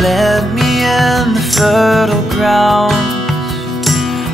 Plant me in the fertile ground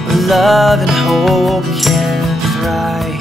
Where love and hope can thrive.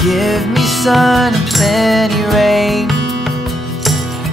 Give me sun and plenty rain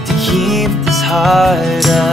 To keep this heart alive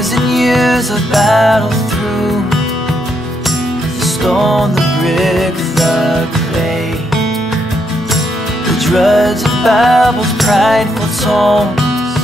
Years and years of battle through the stone, the brick, the clay. The dreads of Babel's prideful tones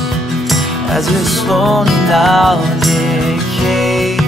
as it slowly now decays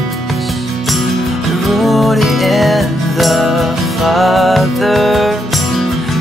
rooted in the Father,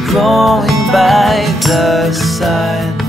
growing by the Son.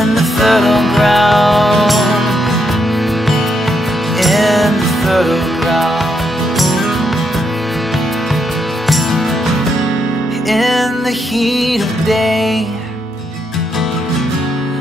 In the fertile ground, in the fertile ground, in the heat of day,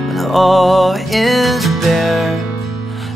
when all is bare.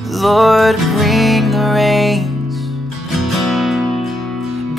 Lord, bring the rains,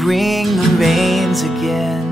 bring the rains again.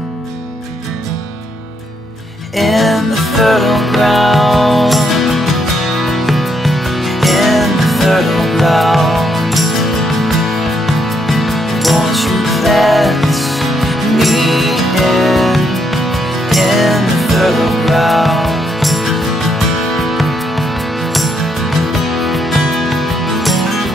In the fertile ground,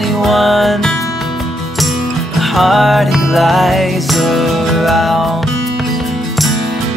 anyone. The heartache lies around.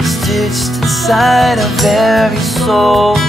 Stitched inside of very souls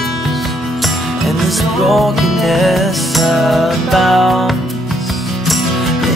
And this brokenness abounds.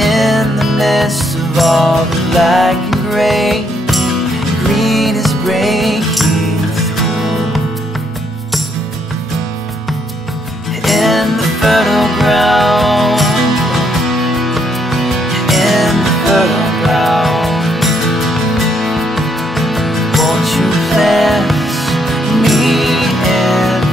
In the midst of all the black and gray